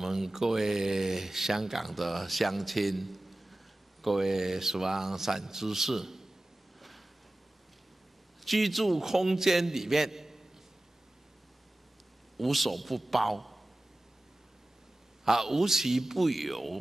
我们各位香港的乡亲，各位十方善知识，居住空间里面无所不包，啊，无奇不有。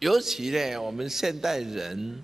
尤其呢，我们现代人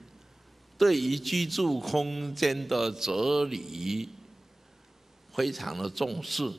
对于居住空间的哲理非常的重视。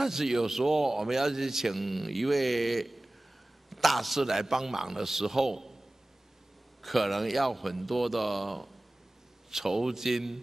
但是有时候我们要去请一位大师来帮忙的时候，可能要很多的酬金，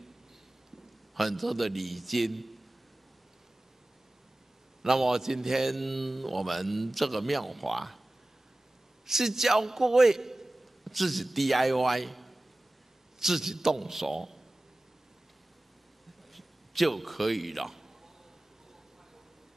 很多的礼金。那么今天我们这个妙法是教各位自己 DIY，自己动手就可以了。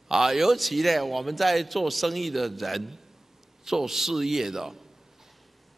啊，尤其呢，我们在做生意的人、做事业的，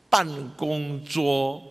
办公桌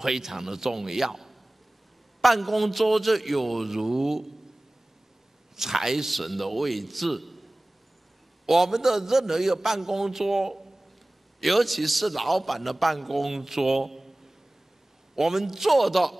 非常的重要。办公桌就有如财神的位置。我们的任何一个办公桌，尤其是老板的办公桌，我们做的，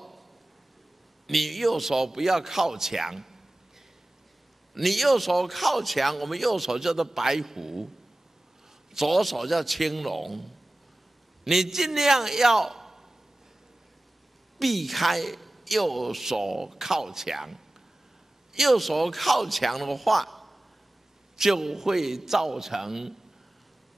你右手不要靠墙。你右手靠墙，我们右手叫做白虎，左手叫青龙。你尽量要避开右手靠墙，右手靠墙的话，就会造成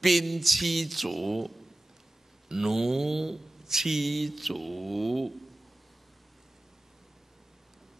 兵妻主、奴妻主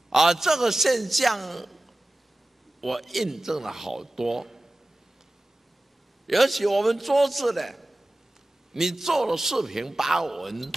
啊，这个现象。我印证了好多，尤其我们桌子呢，你做了四平八稳，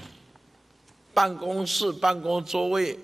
办公室办公座位，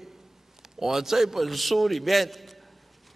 我这本书里面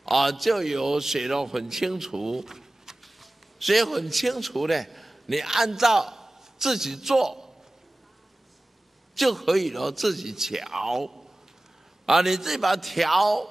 啊就有写的很清楚，写很清楚的，你按照自己做就可以了，自己调啊，你这把调。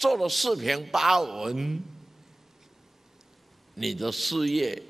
做了四平八稳，你的事业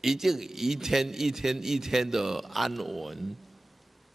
一定一天一天一天的安稳，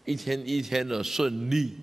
一天一天的顺利。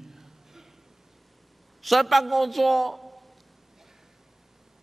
所以办公桌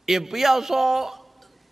也不要说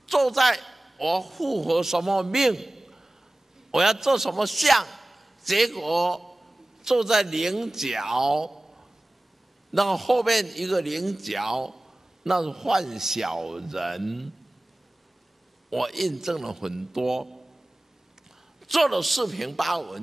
坐在我符合什么命，我要做什么相，结果坐在菱角。那后面一个菱角，那是幻小人。我印证了很多，做了四平八稳，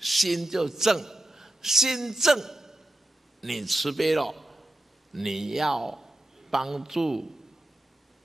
心就正，心正，你慈悲了，你要帮助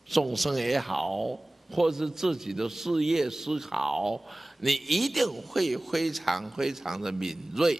众生也好，或是自己的事业思考，你一定会非常非常的敏锐，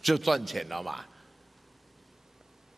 就赚钱了嘛。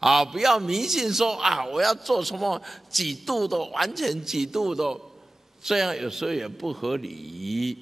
啊，不要迷信说啊，我要做什么几度的，完全几度的，这样有时候也不合理。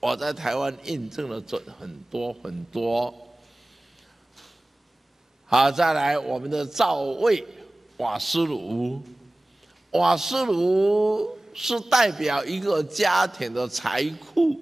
我在台湾印证了这很多很多。好，再来我们的灶位瓦斯炉，瓦斯炉是代表一个家庭的财库，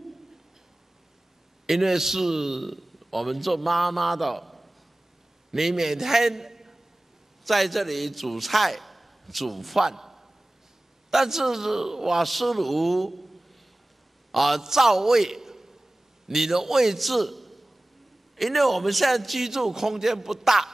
因为是我们做妈妈的，你每天。在这里煮菜、煮饭，但是瓦斯炉啊，灶位，你的位置，因为我们现在居住空间不大，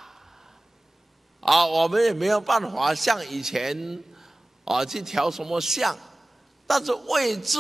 啊，我们也没有办法像以前啊去调什么相，但是位置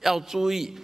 要注意，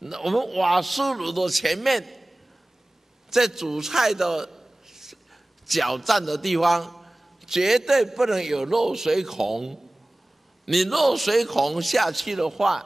那我们瓦斯炉的前面，在煮菜的。脚站的地方绝对不能有漏水孔，你漏水孔下去的话，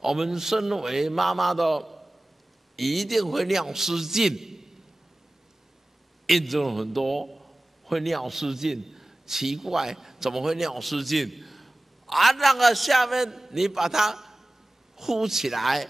我们身为妈妈的一定会尿失禁。印证了很多会尿失禁，奇怪怎么会尿失禁？啊，那个下面你把它呼起来，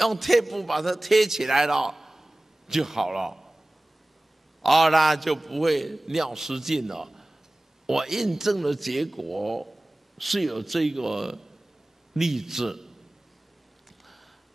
用贴布把它贴起来了就好了，啊，那就不会尿失禁了。我印证的结果是有这个例子。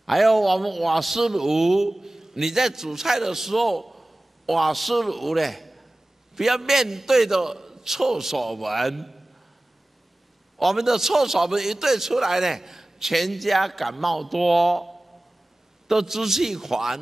还有我们瓦斯炉，你在煮菜的时候，瓦斯炉呢，不要面对着厕所门。我们的厕所门一对出来呢，全家感冒多，都支气管，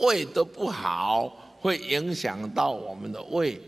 胃都不好，会影响到我们的胃。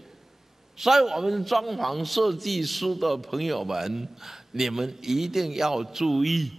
所以，我们装潢设计师的朋友们，你们一定要注意。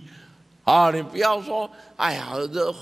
啊，你不要说，哎呀，这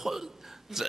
这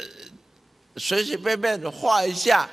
随随便便的画一下，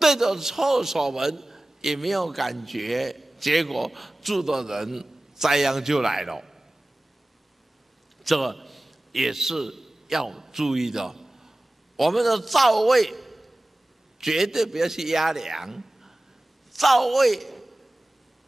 对着厕所门也没有感觉，结果住的人灾殃就来了。这也是要注意的。我们的灶位绝对不要去压粮，灶位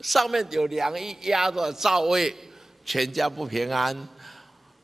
上面有梁一压着灶位，全家不平安。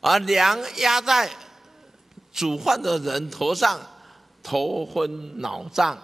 而梁压在煮饭的人头上，头昏脑胀，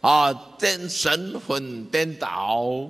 啊，颠神魂颠倒。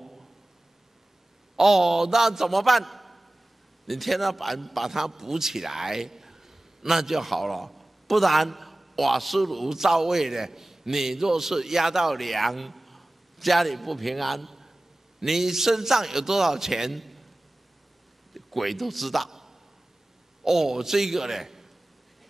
哦，那怎么办？你天花板把它补起来，那就好了。不然瓦斯炉灶位呢，你若是压到梁，家里不平安，你身上有多少钱，鬼都知道。哦，这个呢，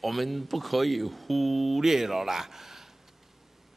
我们不可以忽略了啦。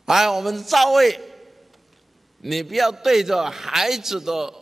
哎，我们赵位，你不要对着孩子的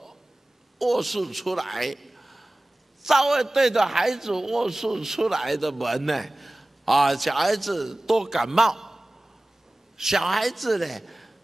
卧室出来。赵位对着孩子卧室出来的门呢，啊，小孩子多感冒。小孩子呢，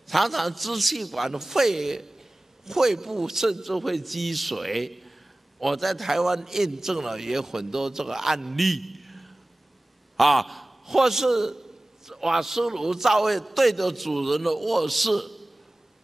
常常支气管、肺、肺部甚至会积水。我在台湾验证了也很多这个案例，啊，或是瓦斯炉灶位对着主人的卧室，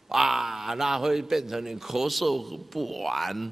啊，那会变成你咳嗽不完，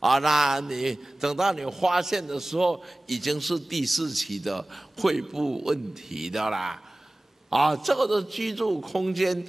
啊，那你等到你发现的时候，已经是第四期的肺部问题的啦，啊，这个的居住空间，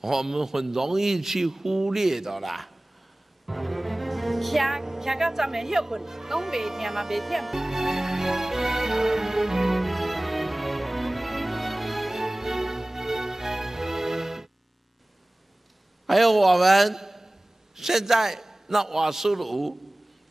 我们很容易去忽略的啦。听听到站的休困，拢袂听嘛袂忝。还有我们现在那瓦斯炉，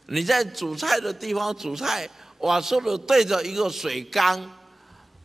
你在煮菜的地方煮菜，瓦斯炉对着一个水缸，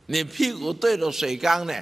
你屁股对着水缸呢，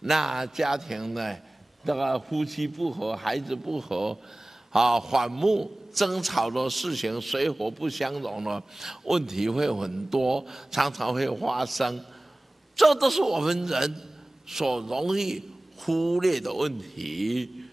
那家庭呢，那个夫妻不和，孩子不和。啊，反目争吵的事情，水火不相容了问题会很多，常常会发生。这都是我们人所容易忽略的问题。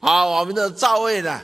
啊，我们的赵位呢？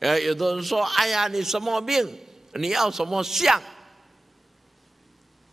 呃，有的人说：“哎呀，你什么命？你要什么相？”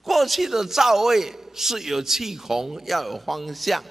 过去的造位是有气孔，要有方向。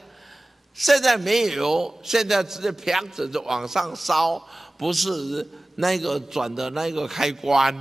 现在没有，现在直接啪着就往上烧，不是那个转的那个开关。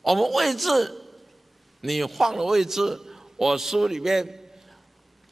我们位置，你换了位置，我书里面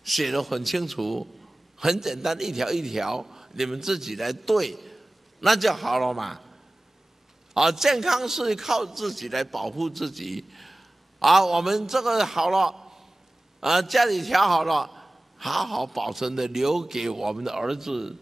写的很清楚，很简单，一条一条，你们自己来对，那就好了嘛。啊，健康是靠自己来保护自己。啊，我们这个好了，啊，家里调好了。好好保存的，留给我们的儿子、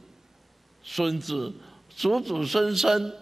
孙子、祖祖孙孙，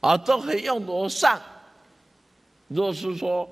啊，都可以用得上。若是说，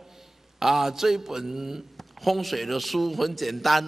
啊，这本风水的书很简单，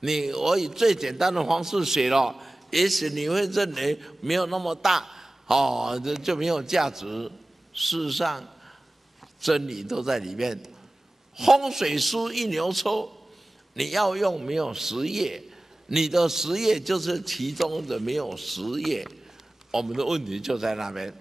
你我以最简单的方式写了，也许你会认为没有那么大，哦，这就没有价值。事实上，真理都在里面。风水书一牛抽。你要用没有实业，你的实业就是其中的没有实业，我们的问题就在那边。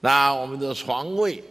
那我们的床位，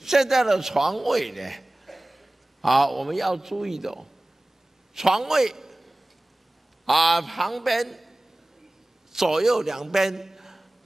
现在的床位呢？好，我们要注意的，床位啊旁边左右两边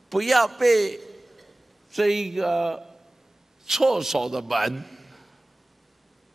不要被这一个厕所的门，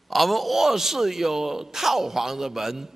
我们卧室有套房的门，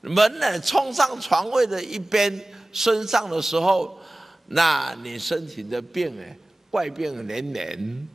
门呢冲上床位的一边身上的时候，那你身体的病呢怪病连连，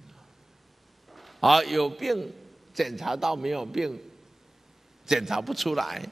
啊有病检查到没有病。检查不出来，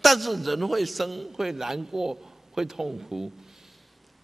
但是人会生，会难过，会痛苦。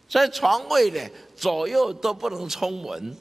所以床位呢，左右都不能冲门。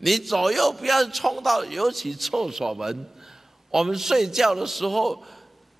你左右不要冲到，尤其厕所门。我们睡觉的时候，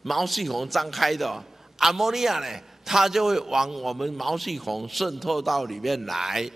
毛细孔张开的，阿莫尼亚呢，它就会往我们毛细孔渗透到里面来。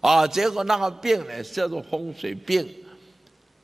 啊，结果那个病呢，叫做风水病，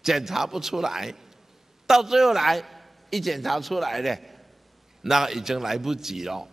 检查不出来，到最后来。一检查出来呢，那已经来不及了。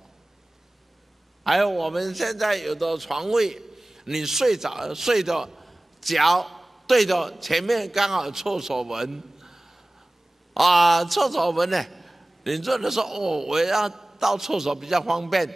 还有我们现在有的床位，你睡着睡的脚对着前面刚好厕所门，啊，厕所门呢，你做的说哦，我要到厕所比较方便。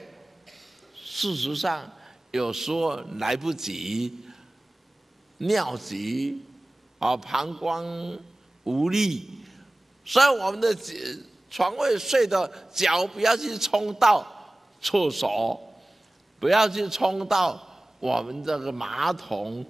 事实上，有时候来不及，尿急，啊，膀胱无力。所以我们的床位睡的脚不要去冲到厕所，不要去冲到我们这个马桶，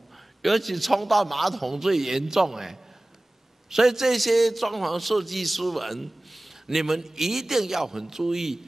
尤其冲到马桶最严重哎。所以这些装潢设计师们，你们一定要很注意。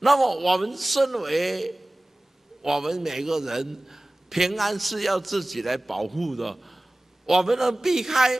那么我们身为我们每个人平安是要自己来保护的，我们能避开，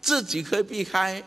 自己可以避开。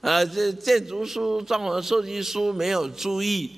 呃，这建筑师、装潢设计师没有注意，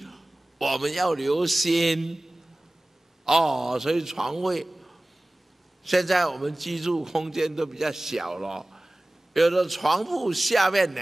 我们要留心。哦，所以床位，现在我们居住空间都比较小了，有的床铺下面呢，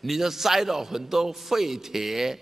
你就塞了很多废铁、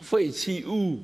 废弃物，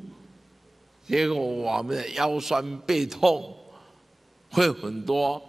结果我们的腰酸背痛会很多，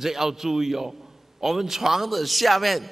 这要注意哦。我们床的下面。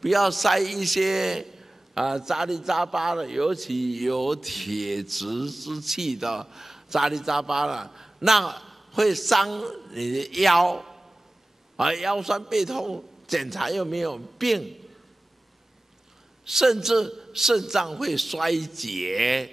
不要塞一些啊杂七杂八的，尤其有铁质之气的杂七杂八的，那会伤你的腰，啊腰酸背痛，检查又没有病，甚至肾脏会衰竭，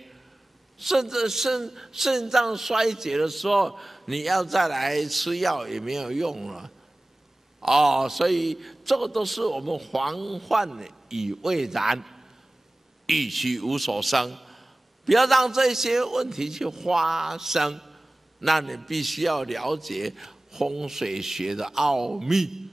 甚至肾肾脏衰竭的时候，你要再来吃药也没有用了。哦，所以这个都是我们防患于未然，欲取无所生，不要让这些问题去发生。那你必须要了解风水学的奥秘，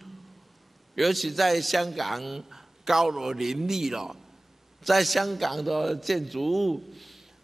尤其在香港高楼林立了，在香港的建筑物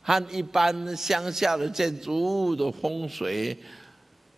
和一般乡下的建筑物的风水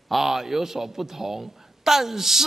啊有所不同，但是。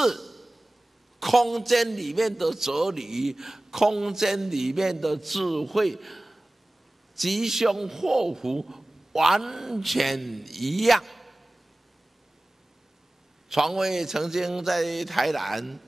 空间里面的哲理，空间里面的智慧，吉凶祸福完全一样。床位曾经在台南，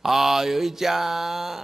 啊，有一家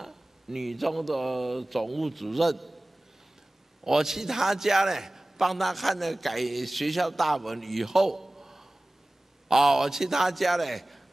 女中的总务主任，我去他家呢，帮他看了改学校大门以后，啊，我去他家呢。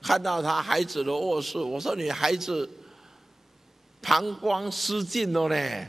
看到他孩子的卧室，我说你孩子膀胱失禁了呢。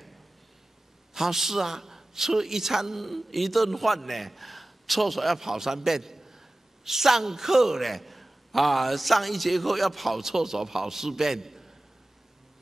他是啊，吃一餐一顿饭呢，厕所要跑三遍，上课呢啊上一节课要跑厕所跑四遍，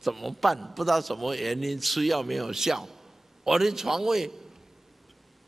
怎么办？不知道什么原因，吃药没有效。我的床位，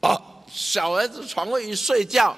啊，小孩子床位一睡觉，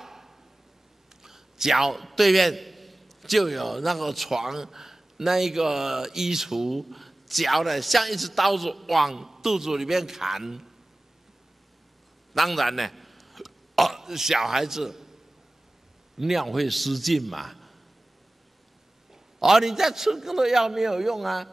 脚对面。就有那个床，那一个衣橱，脚呢像一只刀子往肚子里面砍。当然呢，哦，小孩子尿会失禁嘛。哦，你再吃更多药没有用啊。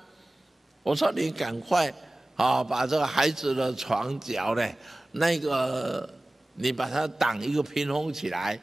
我说你赶快啊，把这个孩子的床脚呢，那个你把它挡一个屏风起来，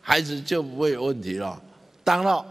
孩子就不会有问题了。当了，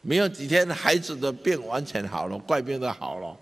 没有几天，孩子的病完全好了，怪病都好了。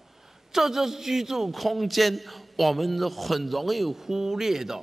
这就是居住空间，我们很容易忽略的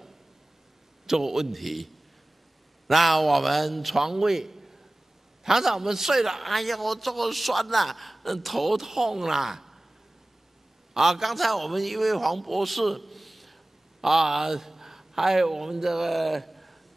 这个问题。那我们床位，常常我们睡了，哎呀，我这酸啦，头痛啦。啊，刚才我们一位黄博士，啊，还有我们这个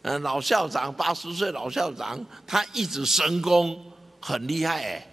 嗯老校长，八十岁老校长，他一直神功很厉害哎。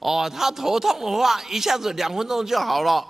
哦，他头痛的话，一下子两分钟就好了。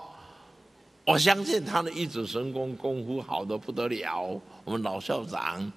我相信他的一指神功功夫好的不得了。我们老校长，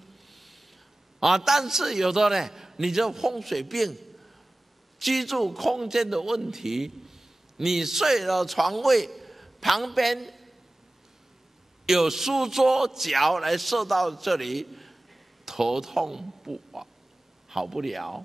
啊，但是有的呢，你这风水病、居住空间的问题，你睡了床位旁边有书桌角来射到这里，头痛不好不了，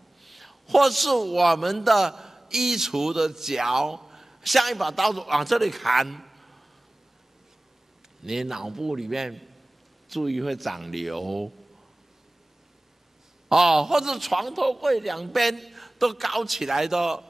或是我们的。衣橱的角像一把刀子往这里砍，你脑部里面注意会长瘤，哦，或者床头柜两边都高起来的，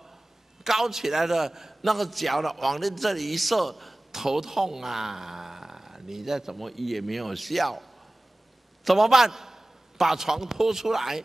高起来的那个脚呢往你这里一射，头痛啊！你再怎么医也没有效，怎么办？把床拖出来，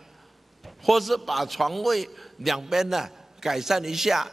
或是把床位两边呢。改善一下，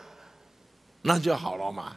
那就好了嘛。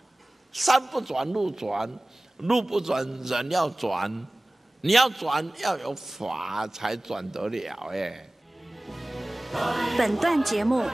山不转路转，路不转人要转。你要转要有法才转得了哎。本段节目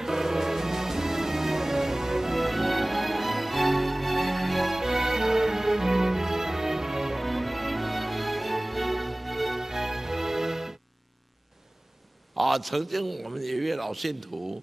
啊，曾经我们有一位老信徒。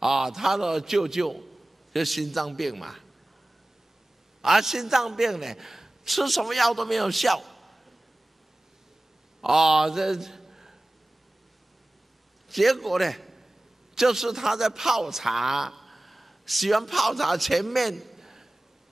啊，他的舅舅就心脏病嘛，啊，心脏病呢，吃什么药都没有效，啊，这结果呢，就是他在泡茶，喜欢泡茶，前面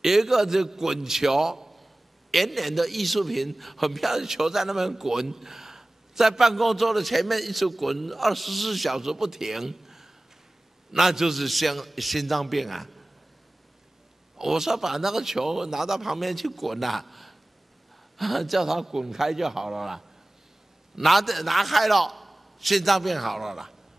有一个这滚球，圆圆的艺术品，很漂亮的球在那边滚，在办公桌的前面一直滚，二十四小时不停。那就是心心脏病啊！我说把那个球拿到旁边去滚呐，叫他滚开就好了啦。拿的拿开了，心脏病好了啦。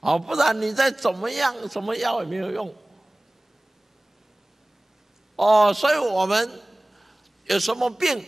哦，不然你再怎么样，什么药也没有用。哦，所以我们有什么病，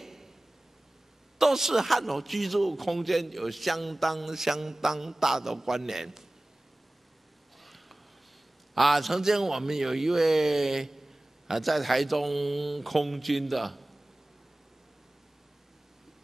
都是和我居住空间有相当相当大的关联。啊，曾经我们有一位啊，在台中空军的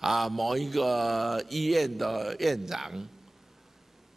啊某一个医院的院长，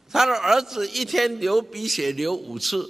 他的儿子一天流鼻血流五次，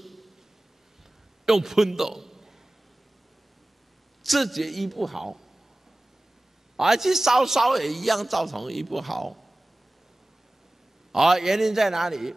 用喷的，自己医不好，而且烧烧也一样造成医不好，啊，原因在哪里？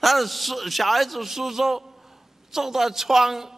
他的书小孩子书桌坐在窗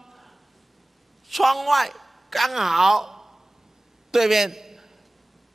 窗外，刚好对面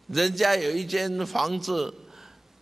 人家有一间房子，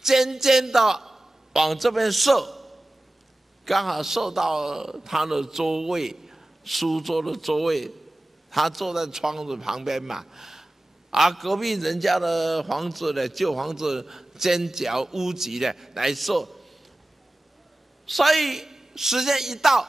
尖尖的往这边射，刚好射到他的座位，书桌的座位，他坐在窗子旁边嘛，而隔壁人家的房子的旧房子尖角屋脊的来射。所以时间一到，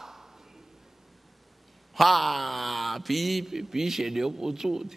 哇，鼻鼻血流不住的，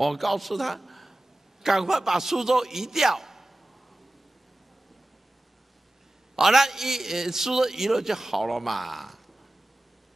我告诉他，赶快把书桌移掉。好了，移书桌移了就好了嘛。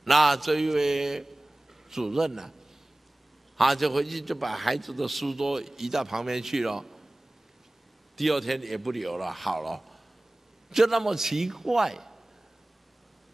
那这一位主任呢，他就回去就把孩子的书桌移到旁边去了。第二天也不留了，好了。就那么奇怪，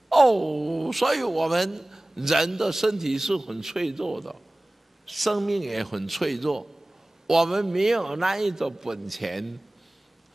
哦，所以我们人的身体是很脆弱的，生命也很脆弱，我们没有那一种本钱，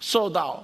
受到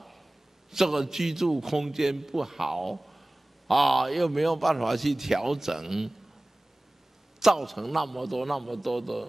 这个居住空间不好，啊，又没有办法去调整，造成那么多那么多的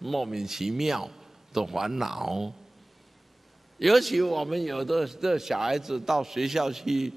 莫名其妙的烦恼。尤其我们有的的小孩子到学校去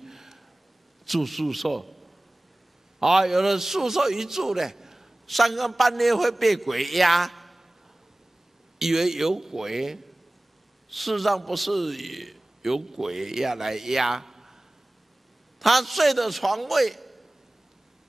住宿舍，啊，有的宿舍一住呢，三更半夜会被鬼压，以为有鬼，事实上不是有鬼要来压。他睡的床位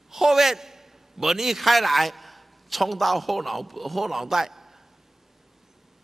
后面门一开来，冲到后脑后脑袋，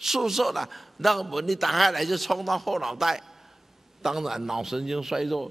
宿舍的那个门一打开来就冲到后脑袋，当然脑神经衰弱，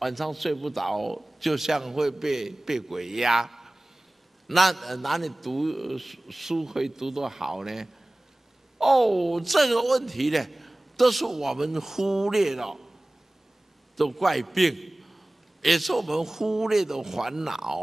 晚上睡不着，就像会被被鬼压。那哪里读书会读得好呢？哦，这个问题呢，都是我们忽略了的怪病。也是我们忽略的烦恼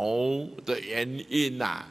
的原因呐。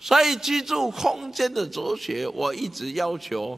所以居住空间的哲学，我一直要求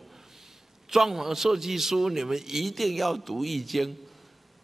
装潢设计书，你们一定要读易经。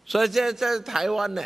所以现在在台湾呢，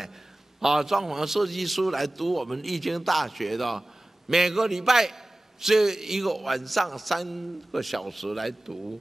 啊，装潢设计书来读我们易经大学的，每个礼拜只有一个晚上三个小时来读，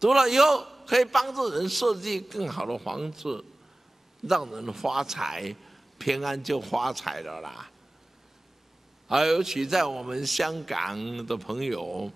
读了以后。可以帮助人设计更好的房子，让人发财，平安就发财了啦。而尤其在我们香港的朋友，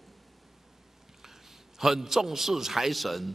很重视财神，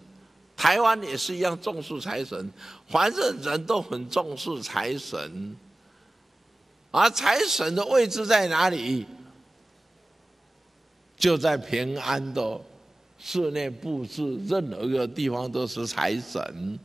台湾也是一样重视财神，凡是人都很重视财神。而财神的位置在哪里？就在平安的。室内布置任何一个地方都是财神。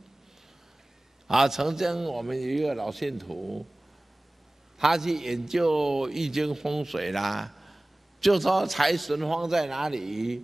啊，曾经我们一个老信徒，他去研究易经风水啦，就说财神放在哪里？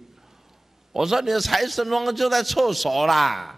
我说你的财神放就在厕所啦。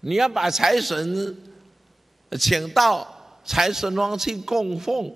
你要把财神请到财神方去供奉，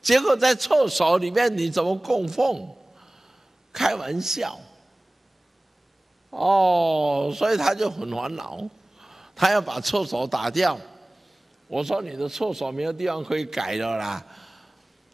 结果在厕所里面你怎么供奉？开玩笑，哦，所以他就很烦恼，他要把厕所打掉。我说你的厕所没有地方可以改了啦，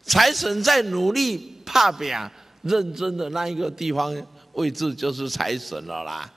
财神在努力怕表认真的那一个地方位置就是财神了啦。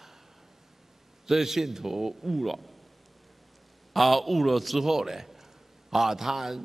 这信徒悟了，啊，悟了之后呢，啊，他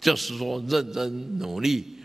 就是说认真努力。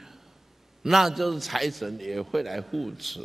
那就是财神也会来护持。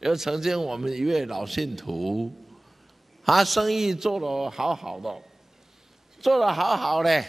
因为曾经我们一位老信徒，他生意做得好好的，做得好好的，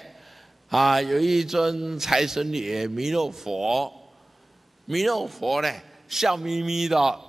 啊，有一尊财神爷弥勒佛，弥勒佛呢笑眯眯的，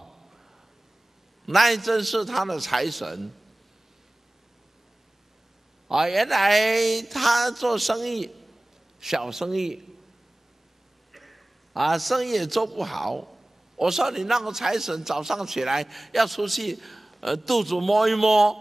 那一阵是他的财神。啊，原来他做生意，小生意。啊，生意也做不好。我说你那个财神早上起来要出去，呃，肚子摸一摸，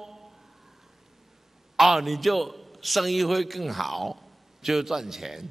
啊，你就生意会更好，就赚钱。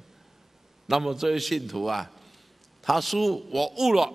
那么这位信徒啊，他说我悟了，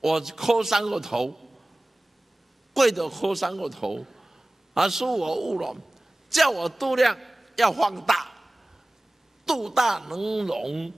我磕三个头，跪着磕三个头，啊，说我悟了，叫我度量要放大，度大能容。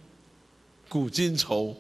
古今愁，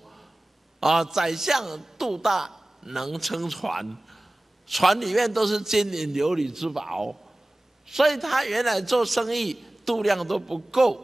啊，宰相肚大能撑船，船里面都是金银琉璃之宝，所以他原来做生意度量都不够，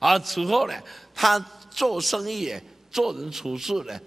而此后呢，他做生意、做人处事呢，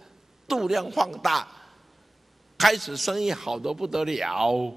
度量放大，开始生意好的不得了。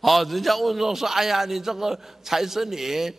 哦，人家问说说，哎呀，你这个财神爷。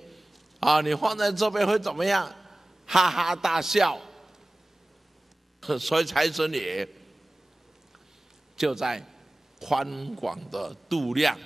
啊，你放在这边会怎么样？哈哈大笑。所以财神爷就在宽广的度量，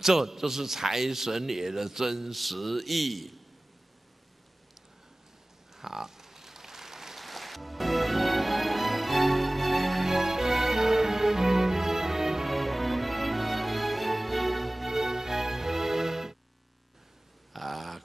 这就是财神爷的真实意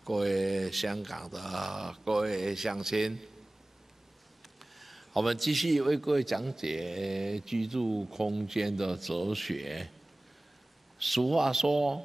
各位香港的各位乡亲，我们继续为各位讲解居住空间的哲学。俗话说，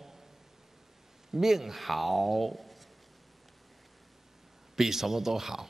命好比什么都好，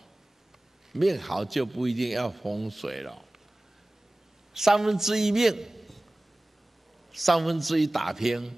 命好就不一定要风水了。三分之一命三分之一打拼，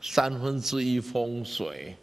三分之一风水，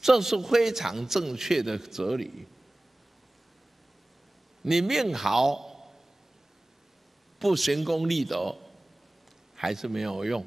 这是非常正确的哲理。你命好，不行功立德，还是没有用。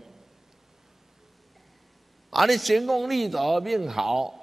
而你行功立德，命好，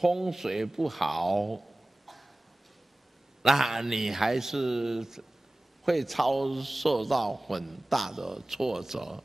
风水不好，那你还是会遭受到很大的挫折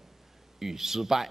与失败。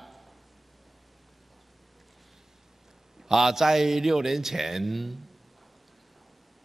啊，在六年前，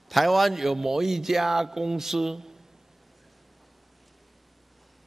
台湾有某一家公司，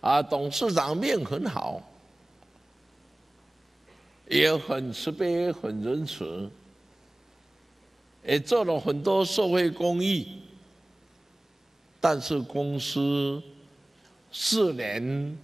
啊，董事长命很好。也很慈悲，很仁慈，也做了很多社会公益。但是公司四年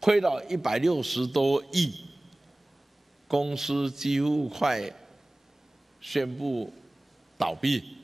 亏了一百六十多亿，公司几乎快宣布倒闭。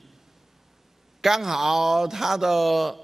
刚好他的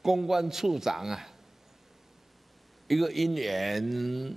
公关处长啊，一个姻缘。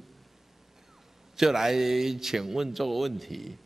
就来请问这个问题。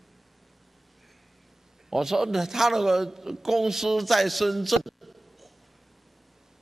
我说那，他那个公司在深圳，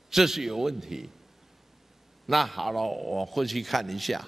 这是有问题。那好了，我回去看一下。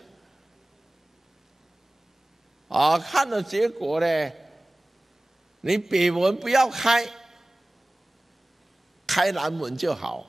啊，看了结果呢，你北门不要开，开南门就好。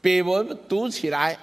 北门堵起来，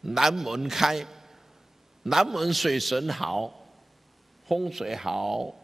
南门开。南门水神好，风水好，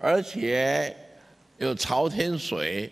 而且有朝天水，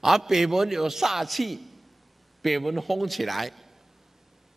而北门有煞气，北门封起来，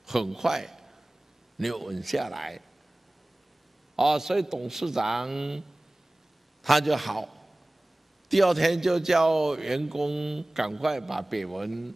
很快你稳下来，哦，所以董事长他就好，第二天就叫员工赶快把北门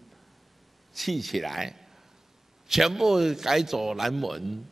砌起来。全部改走南门，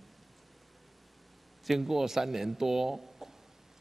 经过三年多，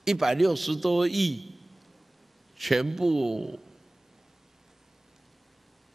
一百六十多亿，全部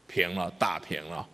平了，大平了。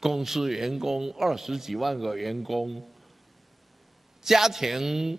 公司员工二十几万个员工，家庭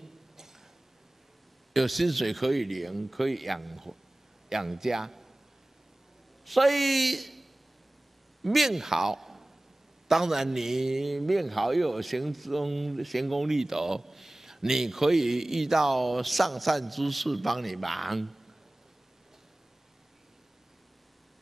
有薪水可以领，可以养养家，所以命好。当然，你命好又有行功行功立德，你可以遇到上善之士帮你忙。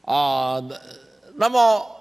啊，那那么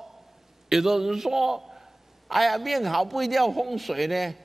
有的人说：“哎呀，命好不一定要风水呢。”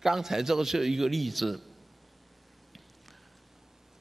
刚才这个是一个例子。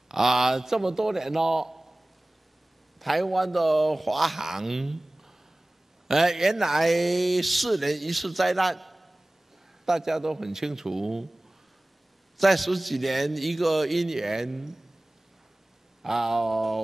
啊，这么多年了，台湾的华航。呃，原来四年一次灾难，大家都很清楚。在十几年一个一年，啊，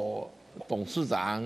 董事长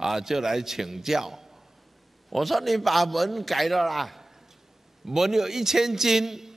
啊就来请教，我说你把门改了啦，门有一千斤，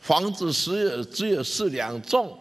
房子只有只有四两重，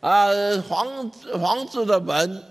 啊，房房子的门。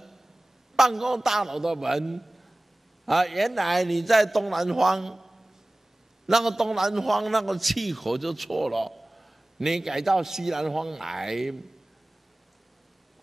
办公大楼的门，啊，原来你在东南方，那个东南方那个气口就错了，你改到西南方来，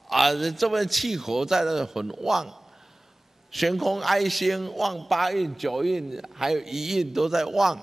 啊，这边气口在那很旺，悬空哀星旺八运九运还有一运都在旺，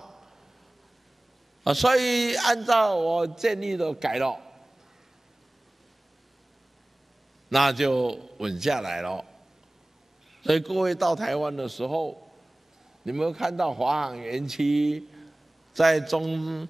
啊，所以按照我建议的改了，那就稳下来了。所以各位到台湾的时候，你们看到华航园区在中，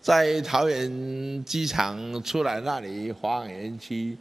在桃园机场出来那里，华航园区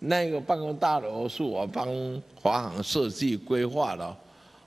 那个办公大楼是我帮华航设计规划的，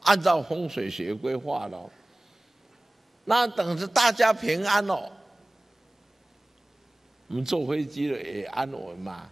按照风水学规划的。那等着大家平安哦，我们坐飞机了也安稳嘛。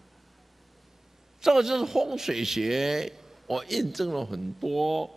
这个就是风水学。我验证了很多，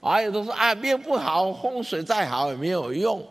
还有都说啊命不好，风水再好也没有用，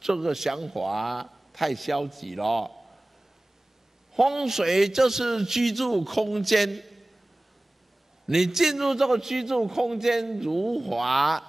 这个想法太消极了。风水就是居住空间。你进入这个居住空间如华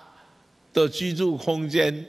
的居住空间，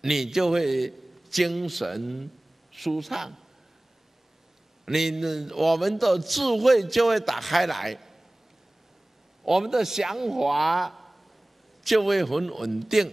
你就会精神舒畅，你我们的智慧就会打开来，我们的想法就会很稳定，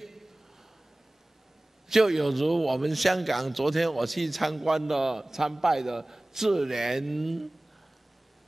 就有如我们香港昨天我去参观的参拜的智联。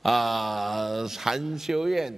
啊，禅修院、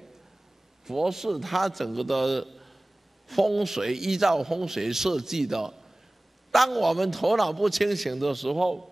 佛寺，它整个的风水依照风水设计的。当我们头脑不清醒的时候，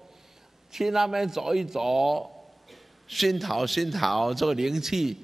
去那边走一走，熏陶熏陶这个灵气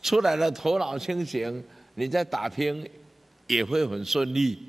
出来了，头脑清醒，你再打拼也会很顺利。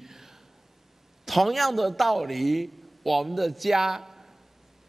同样的道理，我们的家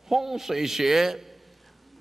风水学。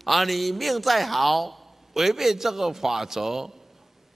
啊，你命再好，违背这个法则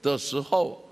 的时候，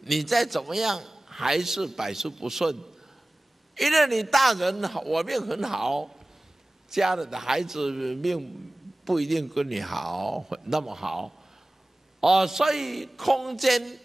你再怎么样还是百事不顺。因为你大人，我命很好，家里的孩子命不一定跟你好那么好。哦，所以空间，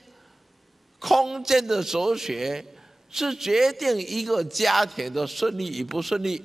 空间的哲学是决定一个家庭的顺利与不顺利。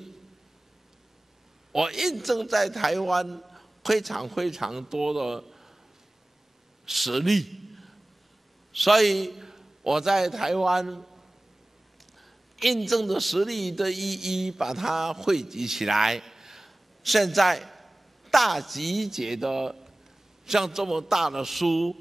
我印证在台湾。非常非常多的实力，所以我在台湾印证的实力的一一把它汇集起来，现在大集结的像这么大的书，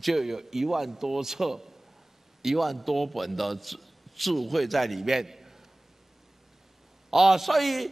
就有一万多册、一万多本的智智慧在里面，哦，所以。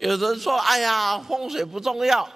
有人说：“哎呀，风水不重要。”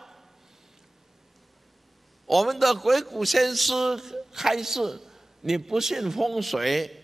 我们的鬼谷先师开示：“你不信风水，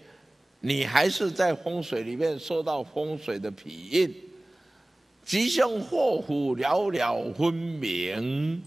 你还是在风水里面受到风水的庇荫，吉凶祸福了了分明。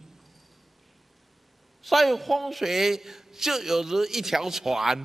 所以风水就有着一条船，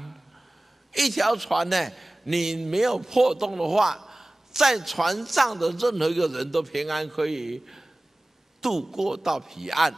一条船呢，你没有破洞的话。”在船上的任何一个人都平安可以渡过到彼岸。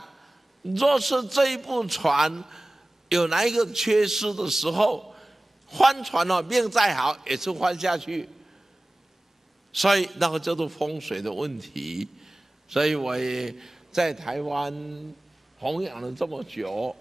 若是这一部船有哪一个缺失的时候，翻船了，命再好也是翻下去。所以那个叫做风水的问题。所以我也在台湾弘扬了这么久。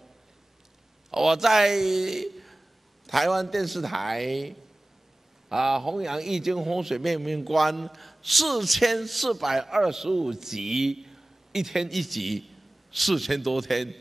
我在台湾电视台。啊，弘扬易经风水命名观四千四百二十五集，一天一集，四千多天。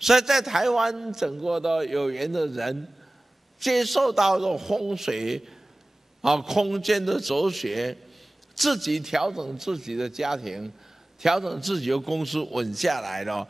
所以在台湾整个的有缘的人，接受到了风水啊空间的哲学，自己调整自己的家庭，调整自己的公司稳下来了，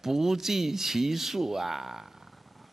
不计其数啊。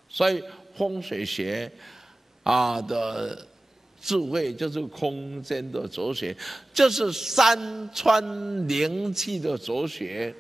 所以风水学啊的。智慧就是空间的哲学，就是山川灵气的哲学。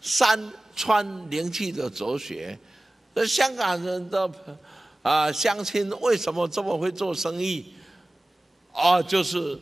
山川灵气的哲学，那香港人的啊乡亲为什么这么会做生意？啊，就是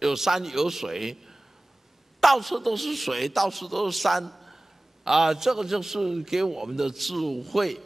有山有水，到处都是水，到处都是山，啊，这个就是给我们的智慧。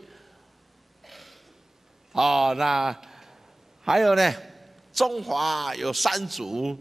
啊，那。还有呢，中华有三族，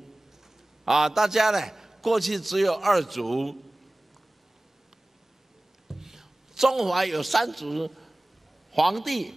啊，大家呢过去只有二族。中华有三族：黄帝、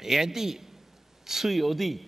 炎帝、蚩尤帝。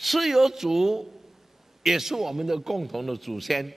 蚩尤族也是我们的共同的祖先。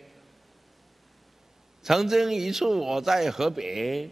曾经一次我在河北，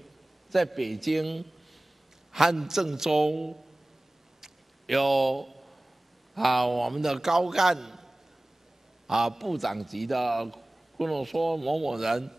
在北京和郑州。有啊，我们的高干啊，部长级的跟我说：“某某人，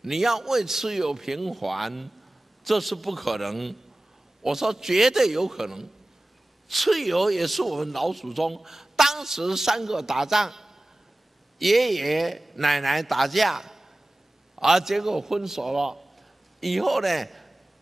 你要为蚩尤平反，这是不可能。”我说：“绝对有可能。蚩尤也是我们老祖宗，当时三个打仗，爷爷奶奶打架，啊，结果分手了。以后呢，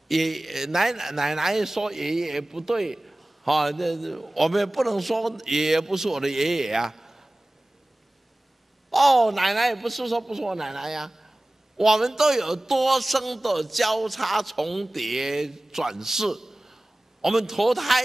爷奶奶奶奶说爷爷不对。”啊，那我们不能说爷爷不是我的爷爷啊。哦，奶奶也不是说不是我奶奶呀，我们都有多生的交叉重叠转世，我们投胎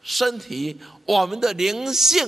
身体，我们的灵性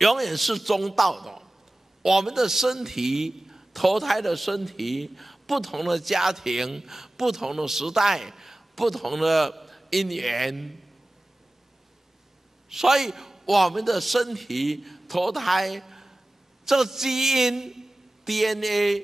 永远是中道的，我们的身体投胎的身体，不同的家庭，不同的时代，不同的因缘，所以我们的身体。投胎，这基因 DNA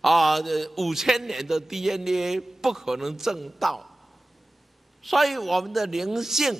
啊，五千年的 DNA 不可能正道，所以我们的灵性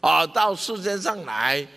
啊，到世界上来，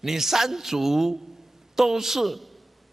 你三族都是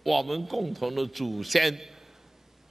我们共同的祖先，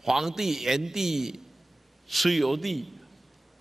黄帝、炎帝、蚩尤帝，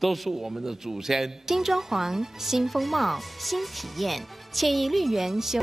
都是我们的祖先。新装潢，新风貌，新体验。惬意绿园修，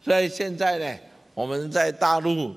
所以现在呢，我们在大陆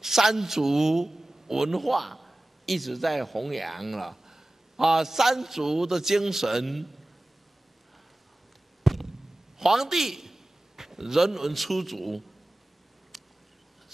山族文化一直在弘扬了啊，山族的精神，皇帝人文出祖。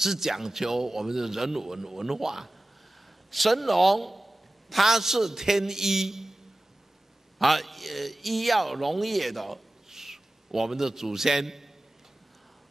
是讲究我们的人文文化，神农他是天医啊，医药农业的我们的祖先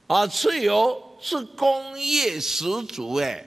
啊，蚩尤是工业始祖哎，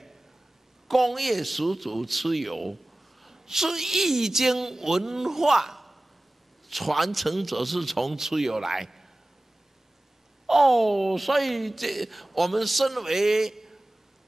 工业始祖蚩尤是易经文化传承者，是从蚩尤来哦，所以这我们身为。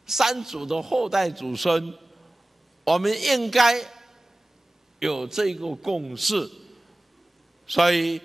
三祖的后代祖孙，我们应该有这个共识。所以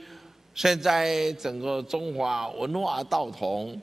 现在整个中华文化道统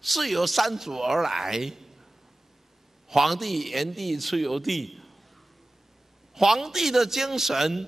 是由三祖而来：皇帝、炎帝、蚩尤帝。皇帝的精神，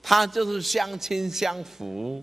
他就是相亲相扶；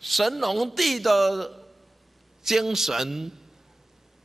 神农帝的精神。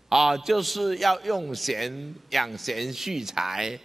啊，就是要用贤养贤蓄才。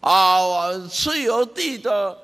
啊，我蚩尤帝的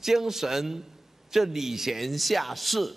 精神就礼贤下士。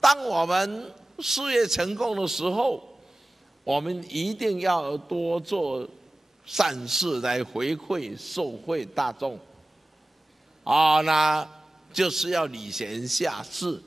当我们事业成功的时候，我们一定要多做善事来回馈社会大众。啊，那就是要礼贤下士。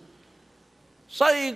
所以。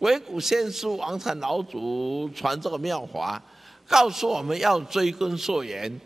鬼谷先师王禅老祖传这个妙法，告诉我们要追根溯源，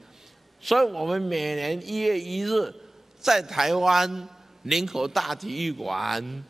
所以我们每年一月一日在台湾林口大体育馆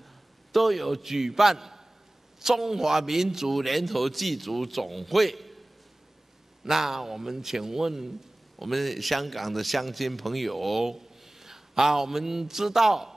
都有举办中华民族年头祭祖总会。那我们请问我们香港的乡亲朋友啊，我们知道。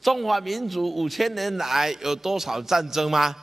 中华民族五千年来有多少战争吗？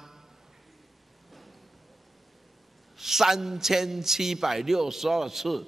三千七百六十二次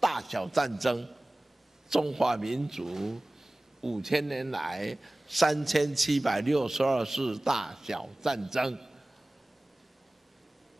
大小战争。中华民族五千年来三千七百六十二次大小战争，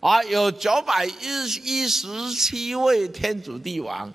啊，有九百一一十七位天主帝王。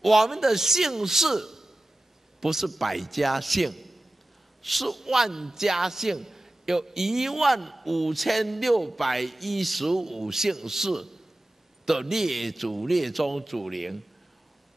我们的姓氏不是百家姓。是万家姓，有一万五千六百一十五姓氏的列祖列宗祖灵，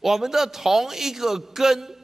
我们的同一个根，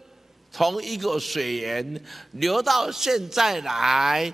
同一个水源流到现在来，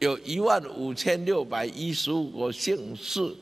有一万五千六百一十五个姓氏，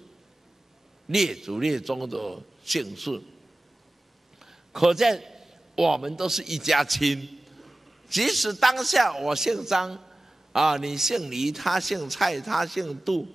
列祖列宗的姓氏，可见我们都是一家亲。即使当下我姓张，啊，你姓李，他姓蔡，他姓杜，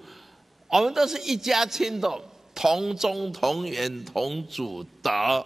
我们都是一家亲的，同宗同源同祖德，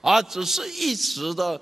啊，只是一时的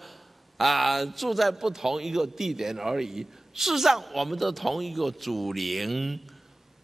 啊住在不同一个地点而已。事实上，我们都同一个祖灵，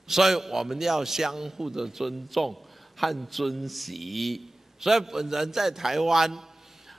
所以我们要相互的尊重和尊惜。所以本人在台湾。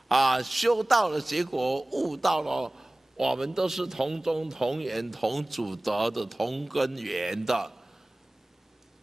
啊，修道的结果悟到了，我们都是同宗同源同祖德的同根源的，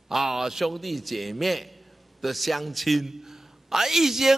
啊，兄弟姐妹的乡亲，啊，《易经》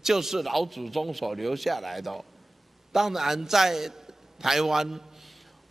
就是老祖宗所留下来的。当然，在台湾，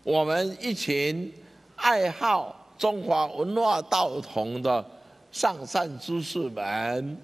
我们一群爱好中华文化道统的上善知识们，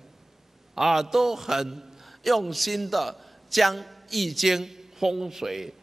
啊，都很用心的将《易经》风水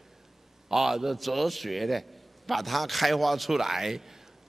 啊的哲学呢，把它开发出来，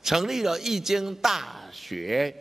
成立了《易经》大学，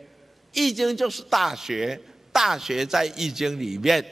《易经》就是大学，大学在《易经》里面，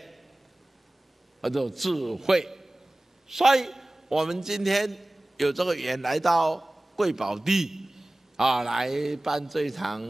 叫做智慧。所以，我们今天有这个缘来到贵宝地，啊，来办这场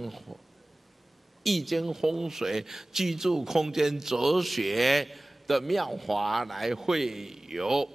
易经风水居住空间哲学的妙华来会有，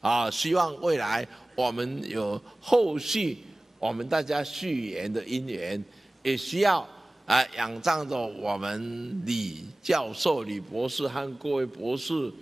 啊，希望未来我们有后续，我们大家续缘的因缘，也需要啊仰仗着我们李教授、李博士和各位博士。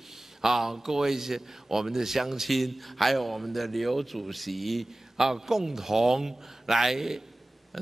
啊，各位一些我们的乡亲，还有我们的刘主席啊，共同来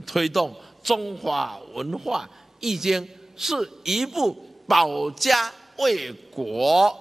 推动中华文化易经，是一部保家卫国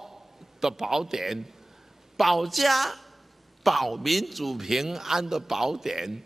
的宝典，保家保民主平安的宝典，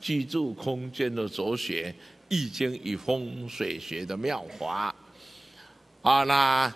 居住空间的哲学，易经与风水学的妙法，啊那。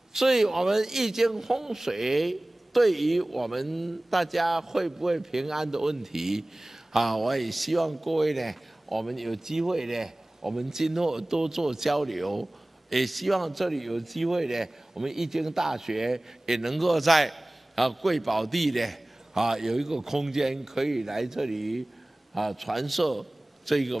所以，我们易经风水对于我们大家会不会平安的问题，啊，我也希望各位呢，我们有机会呢，我们今后多做交流，也希望这里有机会呢，我们易经大学也能够在啊贵宝地呢，啊有一个空间可以来这里啊传授这个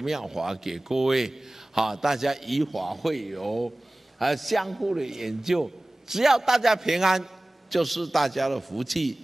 妙法给各位，啊大家以法会友，啊相互的研究。只要大家平安，就是大家的福气；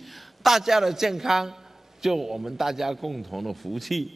大家的健康，就我们大家共同的福气。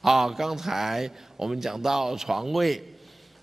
啊，刚才我们讲到床位，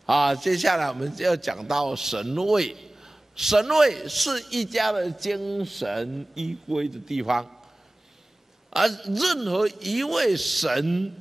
啊，接下来我们就要讲到神位。神位是一家的精神依归的地方，而任何一位神，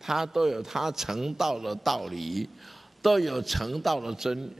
他都有他成道的道理，都有成道的真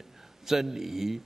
真理。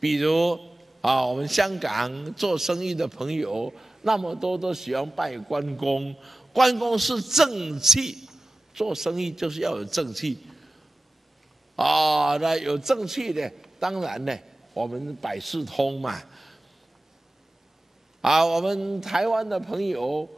比如啊，我们香港做生意的朋友，那么多都喜欢拜关公。关公是正气，做生意就是要有正气。啊，那有正气的，当然呢，我们百事通嘛。啊，我们台湾的朋友，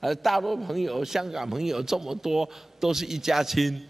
呃，大陆朋友、香港朋友这么多，都是一家亲。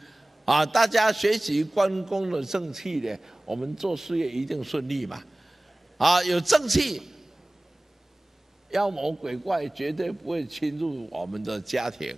啊，大家学习关公的正气的。我们做事业一定顺利嘛？啊，有正气，妖魔鬼怪绝对不会侵入我们的家庭，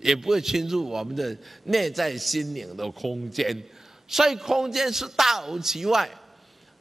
也不会侵入我们的内在心灵的空间。所以，空间是大无其外，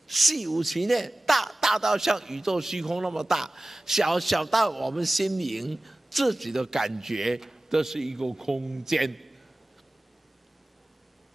细无其内，大大到像宇宙虚空那么大，小小到我们心灵自己的感觉都是一个空间。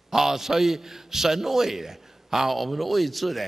啊，所以神位？啊，我们的位置呢？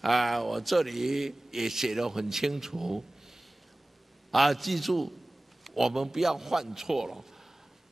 啊，我这里也写得很清楚。啊，记住，我们不要犯错了。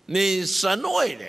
你神位的？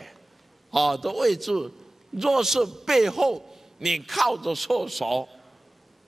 啊的位置，若是背后你靠着厕所，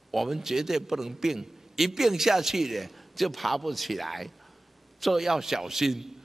我们绝对不能病，一病下去呢就爬不起来，这要小心。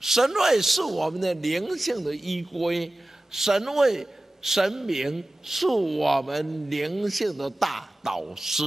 神位是我们的灵性的依归，神位。神明是我们灵性的大导师，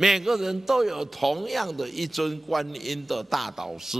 每个人都有同样的一尊观音的大导师，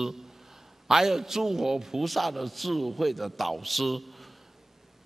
还有诸佛菩萨的智慧的导师，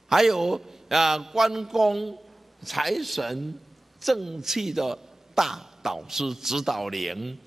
还有啊关公财神正气的大导师指导灵，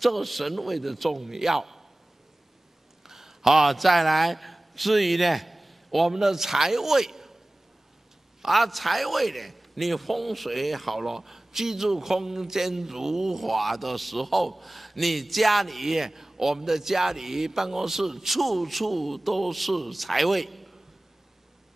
这个神位的重要。好，再来至于呢，我们的财位。啊，财位呢？你风水好了，居住空间如法的时候，你家里，我们的家里办公室处处都是财位。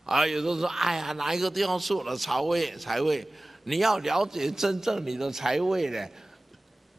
啊，有的说，哎呀，哪一个地方是我的财位？财位，你要了解真正你的财位呢？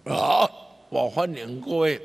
啊，我欢迎各位，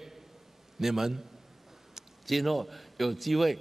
你们今后有机会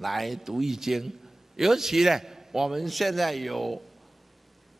来读易经，尤其呢。我们现在有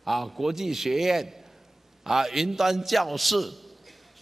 啊国际学院啊云端教室，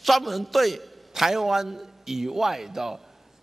专门对台湾以外的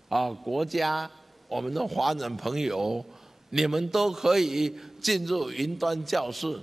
啊国家，我们的华人朋友，你们都可以进入云端教室，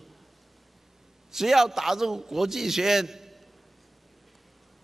只要打入国际学院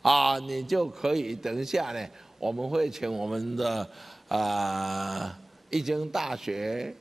啊，你就可以等一下呢，我们会请我们的啊易经大学。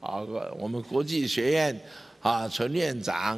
啊，我们国际学院啊，陈院长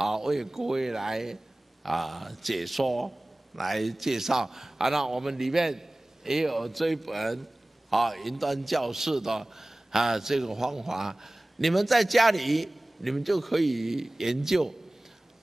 啊，为各位来啊解说，来介绍啊。那我们里面也有这本啊云端教室的啊这个方法，你们在家里你们就可以研究。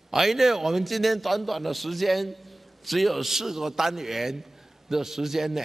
啊，因为我们今天短短的时间只有四个单元的时间呢，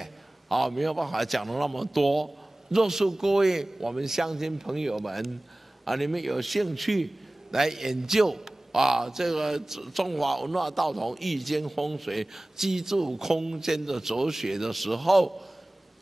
啊没有办法讲的那么多。若是各位我们乡亲朋友们啊，你们有兴趣来研究啊这个中华文化道统易经风水居住空间的哲学的时候，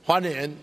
欢迎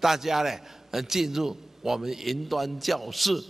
大家呢呃进入我们云端教室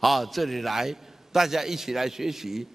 啊这里来，大家一起来学习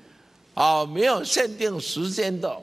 啊没有限定时间的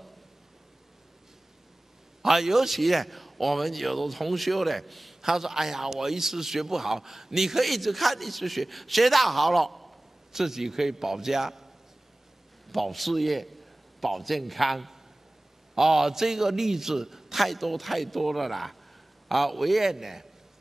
啊，尤其呢我们有的同学呢。他说：“哎呀，我一时学不好，你可以一直看，一直学，学到好了，自己可以保家、保事业、保健康。哦，这个例子太多太多了啦！啊，唯愿呢，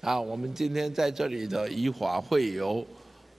啊，我们今天在这里的以法会友，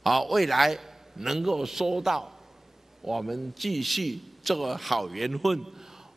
啊，未来能够收到我们继续这个好缘分。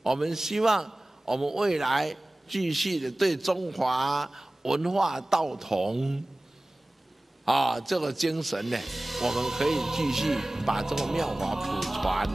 我们希望我们未来继续的对中华。”文化道统啊，这个精神呢，我们可以继续把这个妙法普传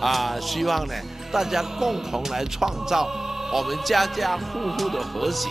啊。希望呢，大家共同来创造我们家家户户的和谐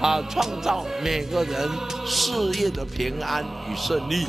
啊，创造每个人事业的平安与顺利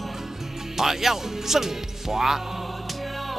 啊。要正法，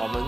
我们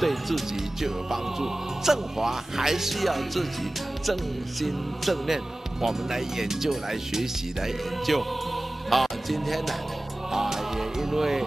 对自己就有帮助；正法还是要自己正心正念。我们来研究、来学习、来研究，啊，今天呢，啊，也因为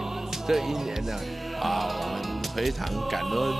这一年呢，啊，我们非常感恩，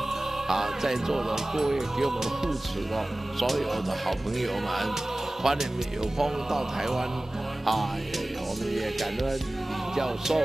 啊，在座的各位给我们扶持的所有的好朋友们，欢迎有空到台湾，啊，我们也感恩李教授，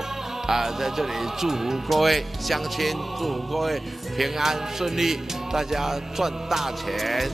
啊，在这里祝福各位乡亲，祝福各位平安顺利，大家赚大钱。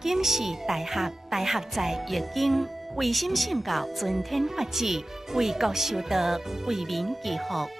经是大学，大学在易经，为心信教，尊天法治，为国修德，为民祈福。